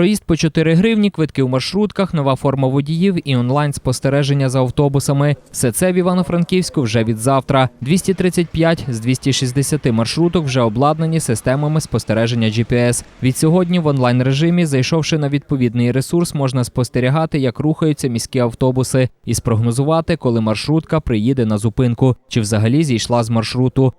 Проїзд по 4 гривні, квитки у маршрутках, нова форма водіїв і онлайн спостереження за автобусами. Все це в Івано-Франківську вже від завтра. 235 з 260 маршруток вже обладнані системами спостереження GPS. Від сьогодні в онлайн режимі, зайшовши на відповідний ресурс, можна спостерігати, як рухаються міські автобуси, і спрогнозувати, коли маршрутка приїде на зупинку чи взагалі зійшла з маршруту.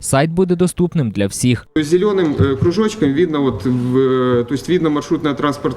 Сайт буде доступним для всіх. То есть Зеленым э, кружочком видно вот, в, э, то есть видно маршрутное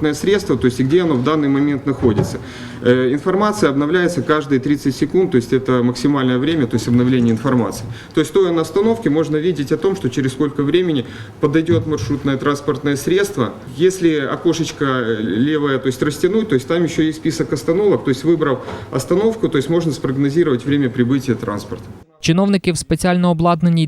транспортное средство, то есть где оно в данный момент находится. Э, Информация обновляется каждые 30 секунд, то есть это максимальное время, то есть обновление информации. То есть стоя на остановке можно видеть о том, что через сколько времени подойдет маршрутное транспортное средство. Если окошечко э, левое, то есть растянуть, то есть там еще есть список остановок, то есть выбрав остановку, то есть можно спрогнозировать время прибытия транспорта. Чиновники в спеціально обладнаній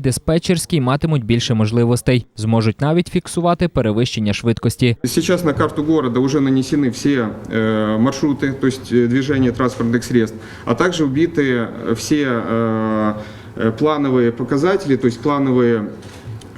диспетчерській матимуть більше можливостей, зможуть навіть фіксувати перевищення швидкості. Сейчас на карту города уже нанесены все э, маршруты, то есть э, движение транспортных средств, а также убиты все э, э, плановые показатели, то есть плановые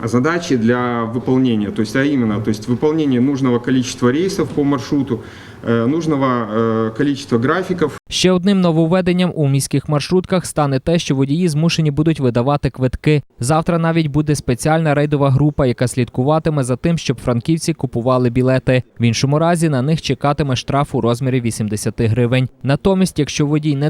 задачи для выполнения, то есть, а именно, то есть выполнение нужного количества рейсов по маршруту, э, нужного э, количества графиков, Ще одним нововведенням у міських маршрутках стане те, що водії змушені будуть видавати квитки. Завтра навіть буде спеціальна рейдова група, яка слідкуватиме за тим, щоб франківці купували білети. В іншому разі на них чекатиме штраф у розмірі 80 гривень. Натомість, якщо водій не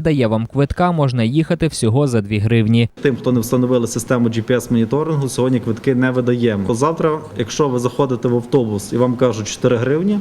дає вам квитка, можна їхати всього за 2 гривні. Тим, хто не встановили систему GPS-моніторингу, сьогодні квитки не видаємо. Завтра, якщо ви заходите в автобус і вам кажуть 4 гривні,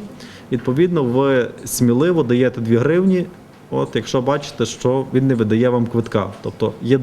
відповідно, ви сміливо даєте 2 гривні. От якщо бачите, що він не видає вам квитка. Тобто є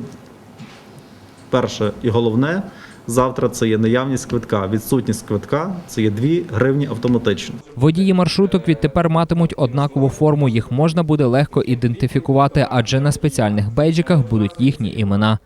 перше і головне, завтра це є наявність квитка. Відсутність квитка це є 2 гривні автоматично. Водії маршруток відтепер матимуть однакову форму. Їх можна буде легко ідентифікувати, адже на спеціальних бейджиках будуть їхні імена.